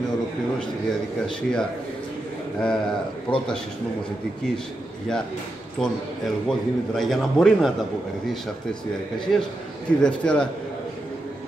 έχουμε ολοκληρώσει τη διαδικασία ε, πρότασης νομοθετικής για τον Ελγό Δήμητρα για να μπορεί να ανταποκριθεί σε αυτές τις διαδικασίες. Τη Δευτέρα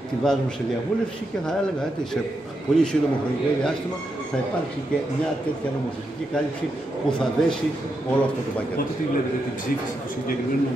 τη βάζουμε σε διαβούλευση και θα έλεγα ότι σε πολύ σύντομο χρονικό διάστημα θα υπάρξει και μια τέτοια νομοθετική κάλυψη που θα δέσει όλο αυτό το πακέτο. Πότε τη βλέπετε την ψήφιση του συγκεκριμένου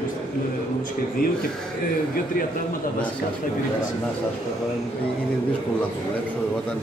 νομοσχεδίου και ε, δύο-τρία πράγματα βασικά θα υπηρετήσει. Να σας πω τώρα, είναι δύσκολο να το βλέψω όταν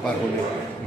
υπάρχουν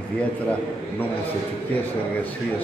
ιδιαίτερα νομοθετικές εργασίες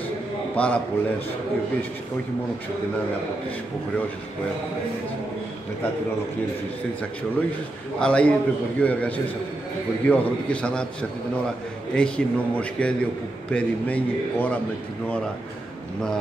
πάρα πολλές, οι οποίες όχι μόνο ξεκινάνε από τις υποχρεώσεις που έχουμε μετά την ολοκλήρωση της τρίτης αξιολόγησης, αλλά ήδη το Υπουργείο Εργασίας, το Υπουργείο Αγροτικής Ανάπτυξης αυτή την ώρα έχει νομοσχέδιο που περιμένει ώρα με την ώρα να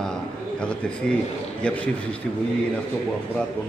κατατεθεί για ψήφιση στη Βουλή είναι αυτό που αφορά τον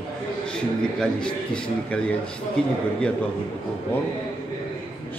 τη συνδικαλιστική λειτουργία του αγροτικού χώρου.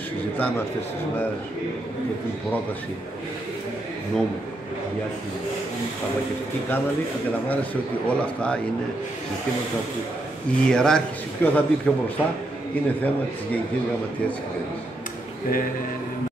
Συζητάμε αυτές τις μέρες για την πρόταση νόμου για την φαρμακευτική κάναλη. Αντιλαμβάνεστε ότι όλα αυτά είναι ζητήματα που η ιεράρχηση, ποιο θα μπει πιο μπροστά, είναι θέμα της Γενικής Γραμματείας της Κυβέρνησης. Ε,